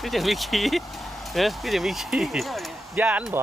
พี่จังมีขี้เออพี่จังมีขี้ย่านบ่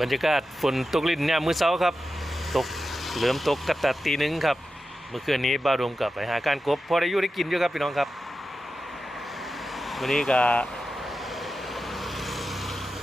บรรยากาศฝนตกลิ่นเนี่ยามมื้อเช้าครับ ตกเหลือมตกกระตัดตีหนึงครับ เมื่อคืนนี้บ้าวดงกลับไปหาการกบพอได้อยู่ได้กินอยู่ครับพี่น้องครับ วันนี้ก็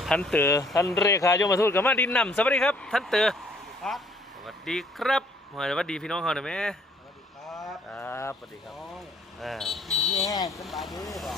ท่านเตอท่านเรขายมทูตกับมาดินนำสวัสดีครับ ท่านเตอครับสวัสดีครับสวัสดีพี่น้องเขาหน่อยไหมสวัสดี ครับครับสวัสดีครับน้องอ่านี่แห้งสบายดีบ่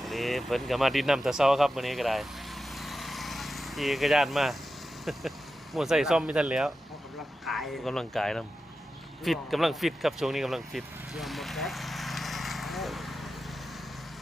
วันนี้เพิ่นก็มาดินนำแตะเช้าครับวันนี้ก็ได้ขี่กระยานมาหมดใส่ซ่อมไม่ทันแล้วออกกำลังกายออกกำลังกายนํฟิตกำลังฟิตครับช่วงนี้กำลังฟิตเชื่อมหมดแล้ว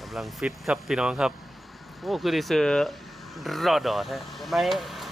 กำลังฟิตครับพี่น้องครับโอ้คือได้เสื้อรอดอแท้ทำไม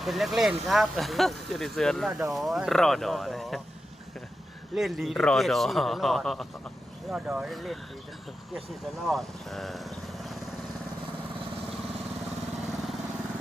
เป็นเล็กเล่นครับคือได้เสื้อเป็นรอดอรอดอ เล่นดีรอดอเกียรติสี่ตลอดรอดอเล่นดีเกียรติสี่ตลอดอ่า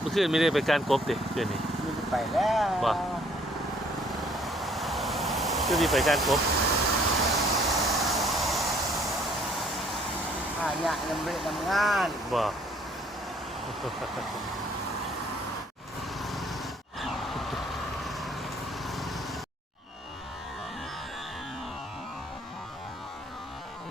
เมื่อคืนไม่ได้ไปการกบดิคืนนี้มีไปแล้วบ่คืนนี้ไปการกบอ่าเนี่ยนำเรียนนำงานบ่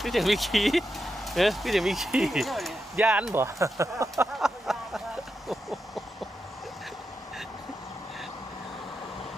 พี่เจังมีขี้เออพี่เจังมีขี้ย่านบ่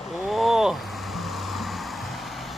โอ้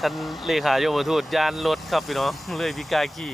ท่านเลขาโยมทูตยานรถครับพี่น้องเลยพิกายขี่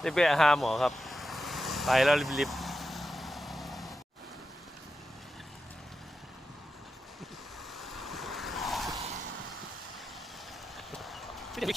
ได้ไปหาหมอครับ ไปแล้วรีบ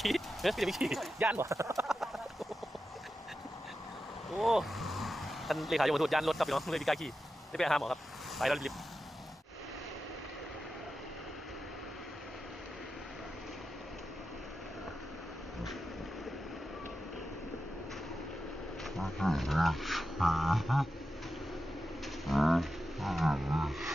ๆพี่จะมีขี่เออพี่จะมีขี่ย่านบ่โอ้ท่านเลขายมทูตย่านรถครับพี่น้องเลยพิกายขี่ได้ไปหาหมอครับไปแล้วรีบๆ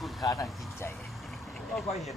คุณค่าทางจิตใจ ก็ไปเห็น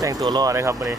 แต่งตัวล่อเลยครับวันนี้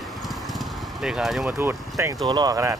เลขายมทูตแต่งตัวล่อขนาด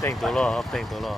แต่งตัวล่อครับแต่งตัวล่อ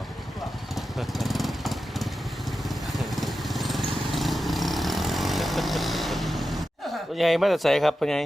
พ่อใหญ่มาแต่ใส่ครับพ่อใหญ่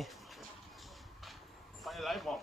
ไปหลายหม่อง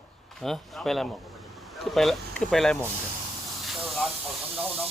ฮะไปไรหม่องคือไปคือไปไรหม่องจ้ะเจ้าร้านเขาทำเนาเนาะ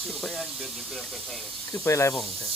ชื่อไปอันเดินเดินไปไปคือไปไรหม่องจ้ะ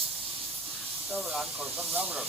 เจ้าร้านเขาทำเนาเรา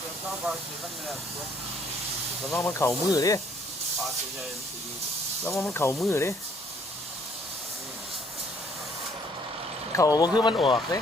เป็นข้าวปลาสีน้ำเนื้อแล้วว่ามันเข่ามือดิปลาตัวใหญ่สีแล้วมันเข่ามือดิเข่าบ่คือมันออกเลย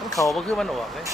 มันเข่าบ่คือมันออกเลย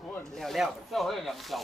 โอ้ย แล้วแล้วเจ้าเฮ้ยอย่างเจ้า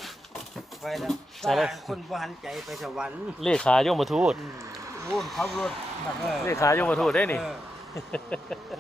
ไปแล้วสร้างคนบ่หันใจไปสวรรค์เลขายมทูตวุ่นขับรถแบบเออเลขายมทูตได้นี่เออ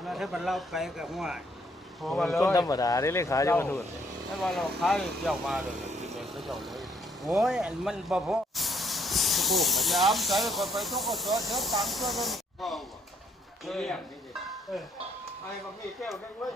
แล้วถ้ามันเล่าไปกับหัวพอมาเลยคนธรรมดาได้เลขายมทูตถ้าว่าเราขายเจ้ามาเลยกินเงินเขาเจ้าเลยโอ้ยอันมันบ่พอพยายามใจคนไปทุกคนเสือเสือตังค์เสือคนก็เออเออไอ้ก็มีแก้วนึงไว้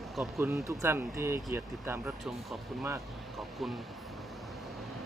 ก ขอบคุณทุกท่านที่ให้เกียรติติดตามรับชมขอบคุณมาก ขอบคุณ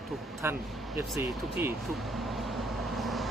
ทุกท่าน FC ทุกที่ทุก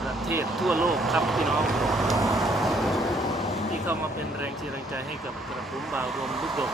ประเทศทั่วโลกครับพี่น้อง ที่เข้ามาเป็นแรงเชียร์แรงใจให้กับกระผมบ่าวรวมลูกดก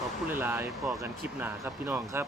ขอบคุณหลายๆพอกันคลิปหนาครับพี่น้องครับ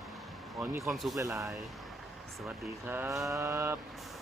ขอให้มีความสุขหลายๆ สวัสดีครับ